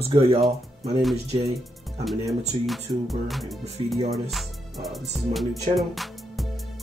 What's good, y'all? My name is Jay. I'm an amateur YouTuber and graffiti artist. Uh, this is my new channel.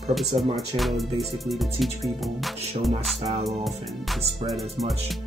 Purpose of my channel is basically to teach people, show my style off, and to spread as much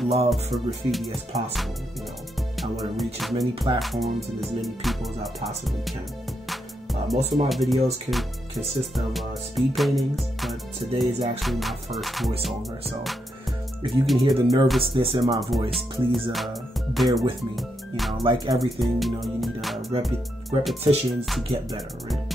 love for graffiti as possible. You know, I want to reach as many platforms and as many people as I possibly can. Uh, most of my videos can consist of uh, speed paintings, but today is actually my first voiceover, so if you can hear the nervousness in my voice, please uh, bear with me. You know, like everything, you know, you need uh, rep repetitions to get better, right?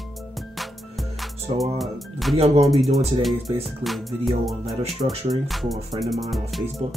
So uh, the video I'm going to be doing today is basically a video on letter structuring for a friend of mine on Facebook.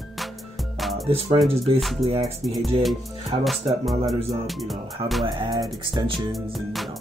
Uh, this friend just basically asked me, hey Jay, how do I step my letters up? You know, how do I add extensions and, you know,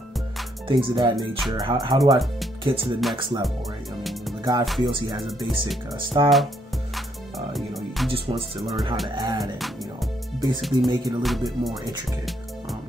things of that nature? How, how do I get to the next level, right? I mean, the guy feels he has a basic uh, style uh, you know, he just wants to learn how to add and, basically make it a little bit more intricate. Um,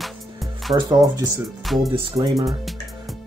first off, just a full disclaimer.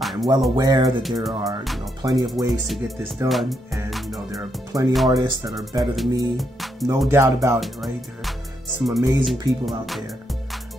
I am well aware that there are, you know, plenty of ways to get this done. And, you know, there are plenty of artists that are better than me. No doubt about it, right? There are some amazing people out there.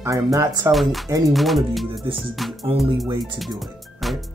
I am not telling any one of you that this is the only way to do it, right?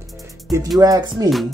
If you ask me,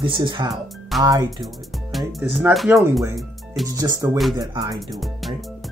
this is how I do it, right? This is not the only way, it's just the way that I do it, right?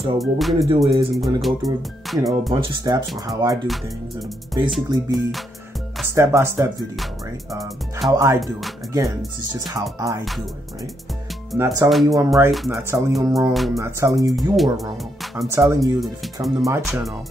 So what we're gonna do is I'm gonna go through, you know, a bunch of steps on how I do things. It'll basically be a step-by-step -step video, right? Um, how I do it. Again, this is just how I do it, right? I'm not telling you I'm right. I'm not telling you I'm wrong. I'm not telling you you are wrong. I'm telling you that if you come to my channel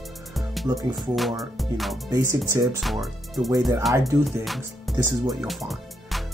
looking for, you know, basic tips or the way that I do things, this is what you'll find.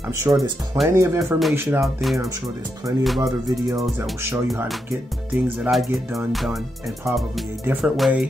I'm sure there's plenty of information out there. I'm sure there's plenty of other videos that will show you how to get things that I get done, done in probably a different way.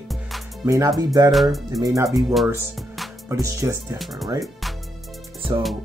It may not be better, it may not be worse, but it's just different, right? So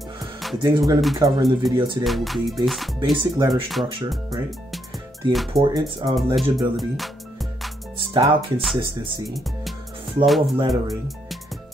the things we're gonna be covering in the video today will be basic, basic letter structure, right? The importance of legibility, style consistency, flow of lettering,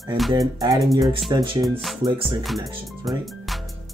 and then adding your extensions, flicks, and connections, right?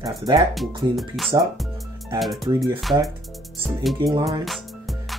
After that, we'll clean the piece up, add a 3D effect, some inking lines,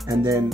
and then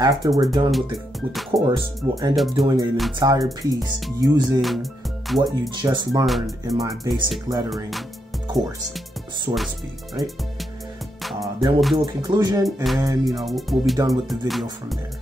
after we're done with the with the course, we'll end up doing an entire piece using what you just learned in my basic lettering course, so to speak, right? Uh, then we'll do a conclusion and you know we'll be done with the video from there.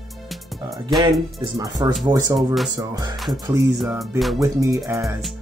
Uh, again, this is my first voiceover, so please uh, bear with me as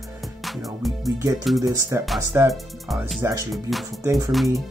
you know, we, we get through this step by step. Uh, this is actually a beautiful thing for me.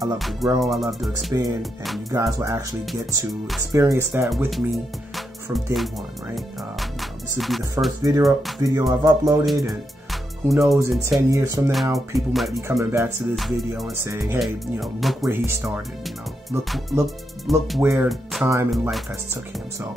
I love to grow, I love to expand, and you guys will actually get to experience that with me from day one, right? Um, you know, this will be the first video video I've uploaded, and who knows, in 10 years from now, people might be coming back to this video and saying, hey, you know, look where he started, you know, look, look, look where time and life has took him. So,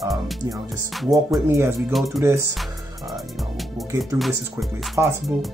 um, you know, just walk with me as we go through this. Uh, you know, we'll, get through this as quickly as possible.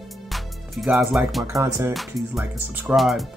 If you guys like my content, please like and subscribe.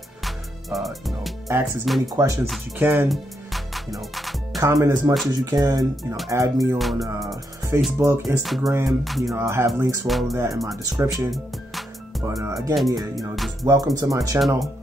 Uh, you know, ask as many questions as you can. You know, comment as much as you can. You know, add me on uh, Facebook, Instagram. You know, I'll have links for all of that in my description. But uh, again, yeah, you know, just welcome to my channel.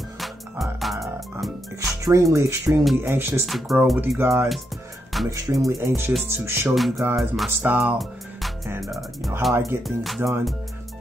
I, I, I'm extremely, extremely anxious to grow with you guys. I'm extremely anxious to show you guys my style and uh, you know how I get things done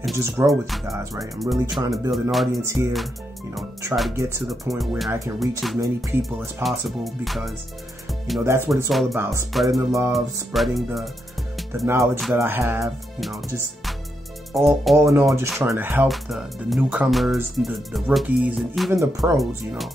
and just grow with you guys, right? I'm really trying to build an audience here, you know, try to get to the point where I can reach as many people as possible because, you know, that's what it's all about. Spreading the love, spreading the, the knowledge that I have, you know, just all, all in all, just trying to help the, the newcomers, the, the rookies, and even the pros, you know,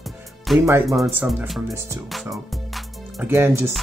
they might learn something from this too. So again, just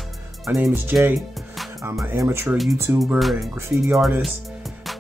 my name is Jay. I'm an amateur YouTuber and graffiti artist,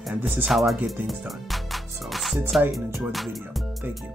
and this is how I get things done. So sit tight and enjoy the video. Thank you.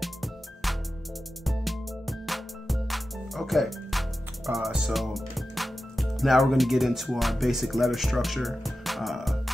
Okay, uh, so now we're going to get into our basic letter structure. Uh,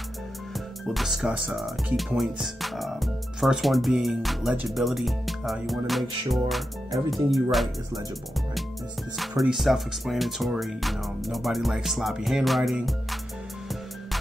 we'll discuss uh, key points. Um, first one being legibility. Uh, you want to make sure everything you write is legible, right? It's, it's pretty self-explanatory. You know, nobody likes sloppy handwriting.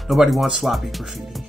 Nobody wants sloppy graffiti.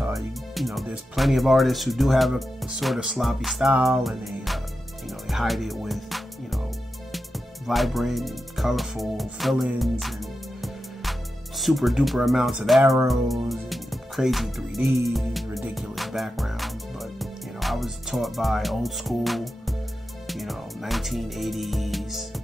Uh, you, you, know, there's plenty of artists who do have a sort of sloppy style, and they, uh, you know, they hide it with, you know, vibrant, colorful fill-ins, and super duper amounts of arrows, and crazy 3D, ridiculous backgrounds. But you know, I was taught by old school, you know, 1980s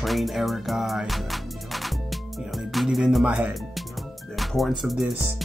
train era guys, you know, you know, they beat it into my head. You know, the importance of this.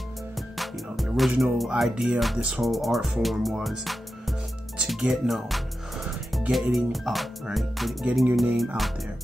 You know, the original idea of this whole art form was to get known, getting up, right? Getting your name out there.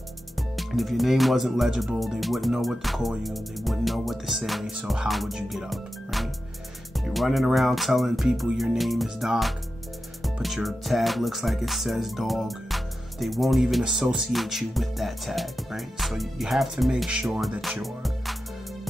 And if your name wasn't legible, they wouldn't know what to call you. They wouldn't know what to say. So how would you get up, right? You're running around telling people your name is Doc, but your tag looks like it says dog. They won't even associate you with that tag, right? So you have to make sure that your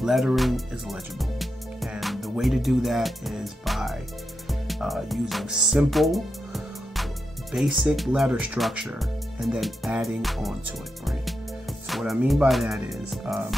lettering is legible. And the way to do that is by uh, using simple, basic letter structure and then adding onto it, right? So what I mean by that is, um,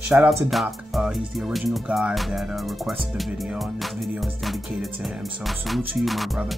shout out to Doc. Uh, he's the original guy that uh, requested the video, and this video is dedicated to him. So salute to you, my brother.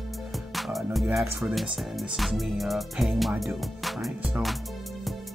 Uh, I know you asked for this, and this is me uh, paying my due. Right. So,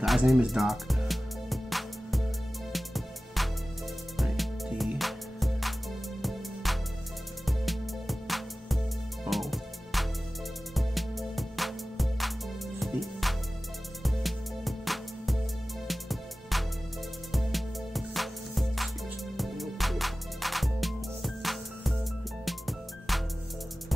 guy's name is Doc.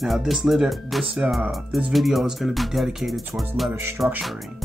Now this letter, this uh, this video is going to be dedicated towards letter structuring.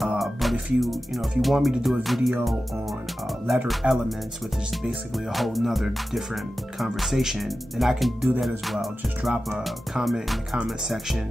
Uh, but if you you know if you want me to do a video on uh, letter elements, which is basically a whole nother different conversation, then I can do that as well. Just drop a comment in the comment section,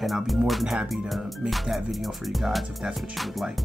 and I'll be more than happy to make that video for you guys if that's what you would like.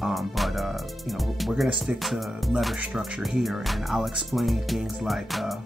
Um, but uh, you know we're gonna stick to letter structure here, and I'll explain things like uh,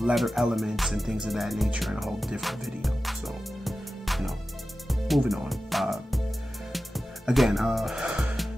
letter elements and things of that nature in a whole different video. So, you know, moving on. Uh, again, uh,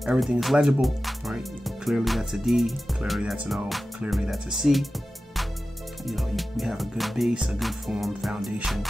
everything is legible, right? Clearly that's a D, clearly that's an O, clearly that's a C. You know, we have a good base, a good form, foundation,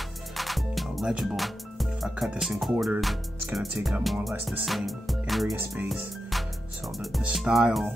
you know, legible. If I cut this in quarters, it's gonna take up more or less the same area space. So the, the style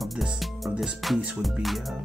of this of this piece would be uh,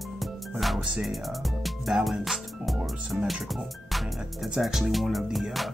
I would say uh, balanced or symmetrical. That, that's actually one of the uh,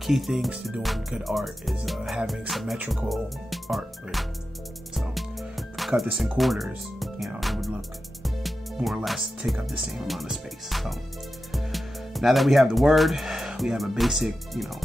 key things to doing good art is uh, having symmetrical art. So cut this in quarters, you know, it would look more or less take up the same amount of space. So now that we have the word, we have a basic, you know,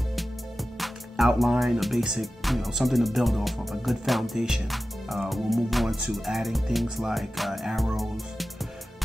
outline, a basic, you know, something to build off of, a good foundation. Uh, we'll move on to adding things like uh, arrows,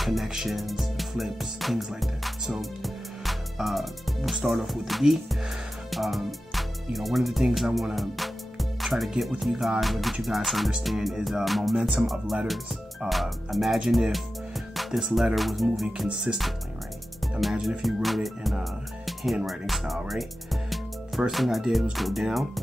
connections, flips, things like that. So uh, we'll start off with the D. Um, you know, one of the things I want to try to get with you guys or get you guys to understand is uh, momentum of letters. Uh, imagine if this letter was moving consistently, right? Imagine if you wrote it in a handwriting style, right? First thing I did was go down,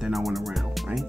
then I went around, right?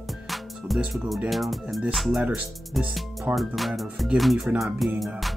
So this would go down, and this letter, this part of the letter, forgive me for not being uh,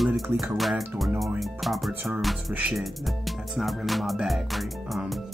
politically correct or knowing proper terms for shit. That, that's not really my bag, right? Um,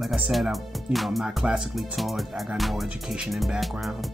like I said, I, you know, I'm not classically taught. I got no education and background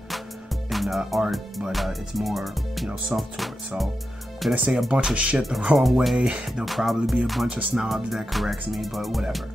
in uh, art, but uh, it's more, you know, self-taught. So I'm gonna say a bunch of shit the wrong way. There'll probably be a bunch of snobs that corrects me, but whatever.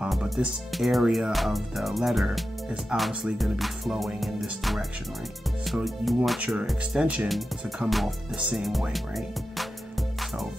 Um, but this area of the letter is obviously going to be flowing in this direction, right? So you want your extension to come off the same way, right? So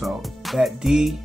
So that D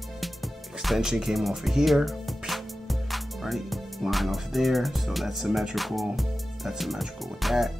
extension came off of here? Line off there. So that's symmetrical. That's symmetrical with that.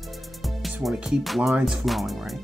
Just want to keep lines flowing, right?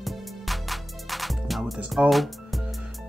Now with this O,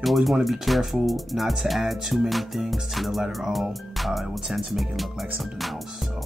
you always want to be careful not to add too many things to the letter O. Uh, it will tend to make it look like something else. So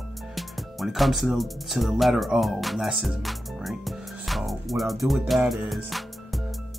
when it comes to the to the letter O, less is more, right? So what I'll do with that is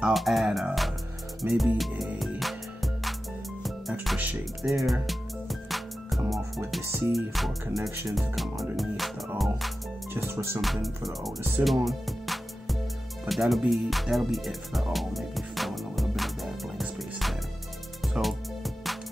I'll add uh, maybe a extra shape there. With the C for connection to come underneath the O, just for something for the O to sit on. But that'll be that'll be it for the O. Maybe fill in a little bit of that blank space there. So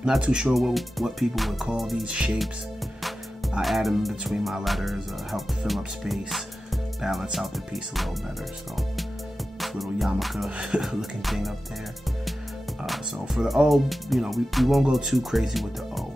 not too sure what what people would call these shapes. I add them between my letters, uh, help fill up space, balance out the piece a little better. So little yarmulke looking thing up there. Uh, so for the O, you know, we, we won't go too crazy with the O.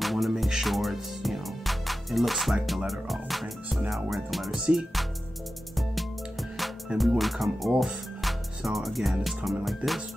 Make sure it's, you know, it looks like the letter O, right? So now we're at the letter C. And we want to come off. So again, it's coming like this.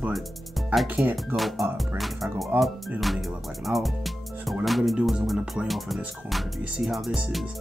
But I can't go up, right? If I go up, it'll make it look like an O. So what I'm going to do is I'm going to play off of this corner. Do you see how this is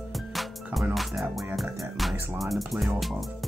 coming off that way? I got that nice line to play off of.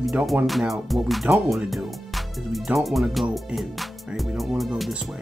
We don't want, now what we don't want to do is we don't want to go in, right? We don't want to go this way.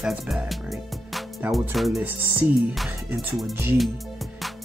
That's bad, right? That will turn this C into a G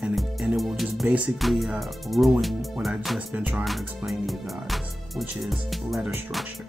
and it, and it will just basically uh, ruin what I've just been trying to explain to you guys, which is letter structure.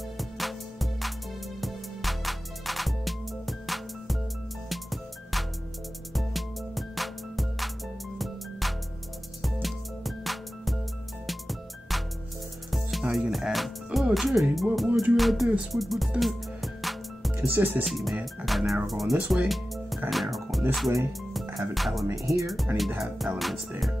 Consistency, man. I got an arrow going this way, got an arrow going this way. I have an element here. I need to have elements there.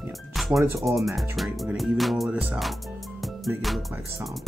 You know, just want it to all match, right? We're gonna even all of this out, make it look like some.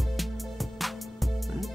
Right?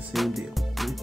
Same deal. Right?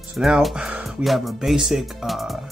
So now we have a basic uh,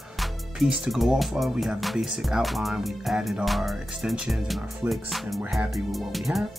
piece to go off of. We have a basic outline. We've added our extensions and our flicks, and we're happy with what we have.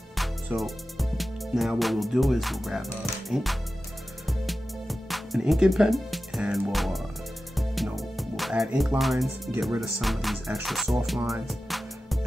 So now what we'll do is we'll grab a ink an inking pen and we'll uh, you know we'll add ink lines get rid of some of these extra soft lines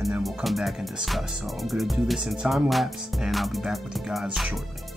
and then we'll come back and discuss. So I'm gonna do this in time lapse and I'll be back with you guys shortly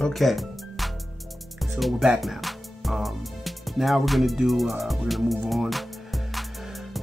Okay, so we're back now. Um, now we're gonna do, uh, we're gonna move on.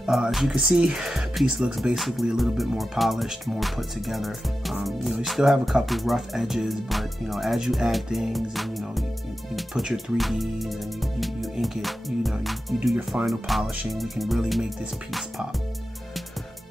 Uh, as you can see, piece looks basically a little bit more polished, more put together. Um, you know, you still have a couple rough edges, but you know, as you add things and you know, you, you put your 3Ds and you, you, you ink it, you know, you, do your final polishing, we can really make this piece pop.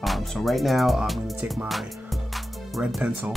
Um, so right now, I'm gonna take my red pencil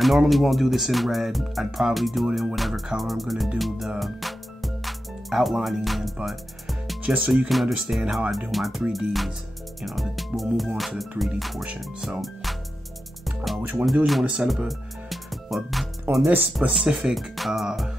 I normally won't do this in red. I'd probably do it in whatever color I'm gonna do the outlining in, but just so you can understand how I do my 3Ds, you know, we'll move on to the 3D portion. So uh, what you wanna do is you wanna set up a, well, on this specific uh,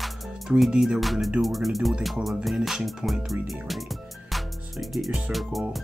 3D that we're gonna do, we're gonna do what they call a vanishing point 3D, right? So you get your circle,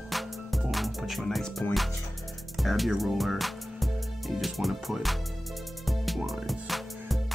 boom, put you a nice point, grab your ruler, you just wanna put lines,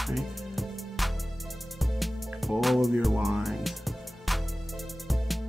right? All of your lines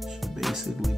should basically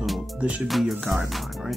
So this should be your guideline, right?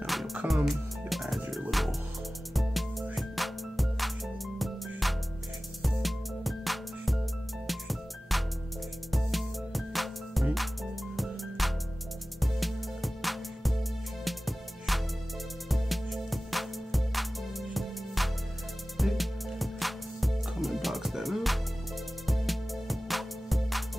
Now you'll come,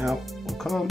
out will come.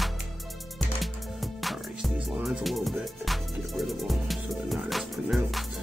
Erase these lines a little bit, get rid of them so they're not as pronounced.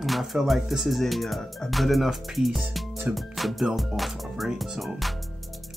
And I feel like this is a, uh, a good enough piece to, to build off of, right? So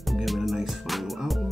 we'll give it a nice final outline.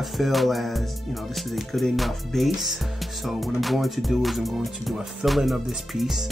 I feel as, you know, this is a good enough base. So what I'm going to do is I'm going to do a fill-in of this piece.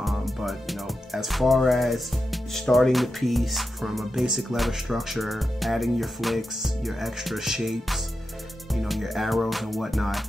Um, but, you know, as far as starting the piece from a basic letter structure, adding your flicks, your extra shapes, you know, your arrows and whatnot,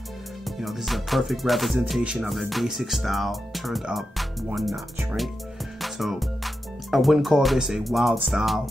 you know, this is a perfect representation of a basic style turned up one notch, right? So I wouldn't call this a wild style,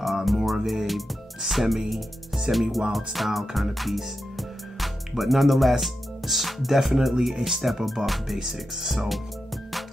uh, more of a semi semi wild style kind of piece. But nonetheless definitely a step above basics. So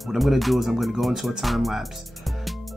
what i'm to do is i'm to go into a time lapse.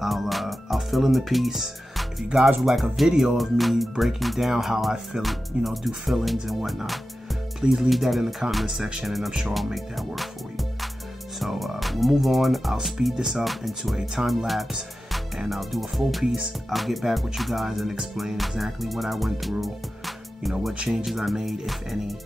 I'll uh, i'll fill in the piece. If you guys would like a video of me breaking down how i fill you know do fill-ins and whatnot please leave that in the comment section and i'm sure i'll make that work for you. So uh, we'll move on. I'll speed this up into a time lapse and I'll do a full piece. I'll get back with you guys and explain exactly what I went through, you know, what changes I made, if any,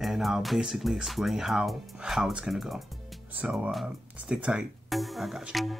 and I'll basically explain how, how it's gonna go. So uh, stick tight, I got you.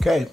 Okay,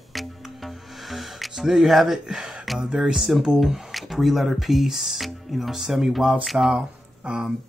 so there you have it. A very simple three-letter piece, you know, semi-wild style. Um,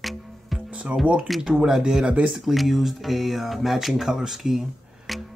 so I walked you through what I did. I basically used a uh, matching color scheme.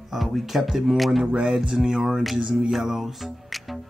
Uh, we kept it more in the reds and the oranges and the yellows.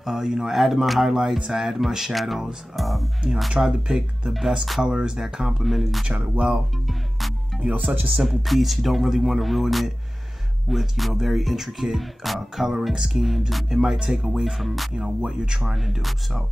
Uh, you know, I added my highlights, I added my shadows. Um, you know, I tried to pick the best colors that complemented each other well. You know, such a simple piece, you don't really want to ruin it with you know very intricate uh, coloring schemes. It, might take away from you know what you're trying to do. So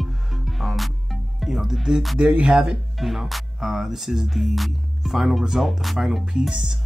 um, you know th th there you have it you know. Uh, this is the final result the final piece.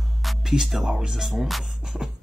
Piece de la resistance.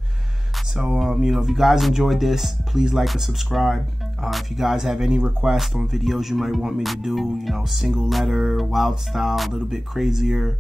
So um, you know if you guys enjoyed this please like and subscribe. Uh, if you guys have any requests on videos you might want me to do you know single letter wild style a little bit crazier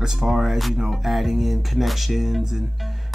as far as you know adding in connections and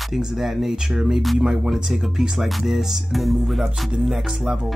things of that nature. Maybe you might want to take a piece like this and then move it up to the next level.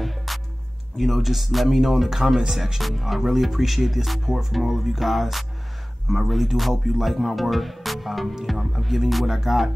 You know, just let me know in the comment section. I really appreciate the support from all of you guys. Um, I really do hope you like my work. Um, you know, I'm, I'm, giving you what I got.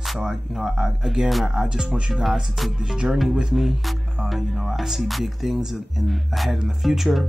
So, I, you know, I, again, I, I, just want you guys to take this journey with me. Uh, you know, I see big things in, in, ahead in the future.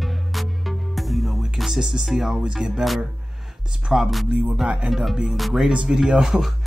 You know, with consistency, I always get better. This probably will not end up being the greatest video.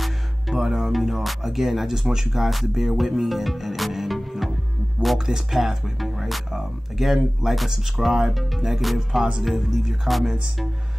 But um, you know, again, I just want you guys to bear with me and, and, and, you know walk this path with me, right? Um, again, like and subscribe, negative, positive, leave your comments.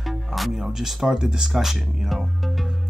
Um, you know, just start the discussion. You know,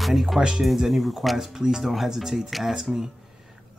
any questions, any requests, please don't hesitate to ask me.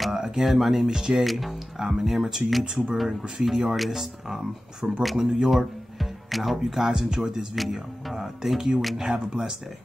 Uh, again, my name is Jay. I'm an amateur YouTuber and graffiti artist um, from Brooklyn, New York, and I hope you guys enjoyed this video. Uh, thank you and have a blessed day.